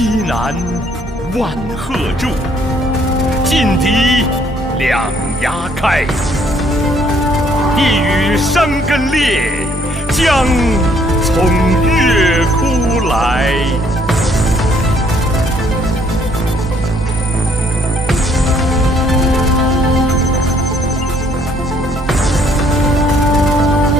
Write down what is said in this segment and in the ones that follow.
西南万壑筑，劲敌两牙开。一羽山根裂，江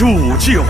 铸就。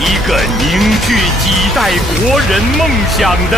一个凝聚几代国人梦想的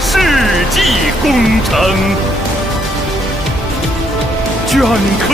世纪工程，镌刻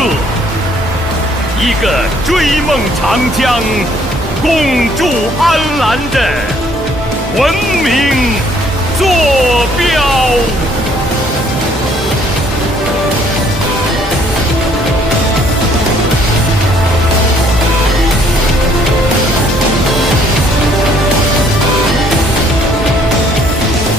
一个追梦长江、共筑安澜的文明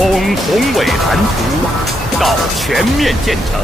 从宏伟蓝图到全面建成，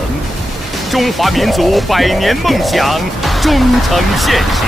中华民族百年梦想终成现实。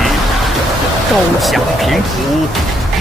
高响平湖，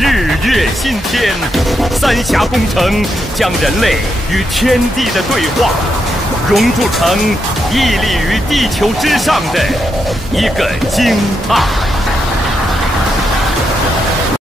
日月新天，三峡工程将人类与天地的对话熔铸成屹立于地球之上的一个惊叹。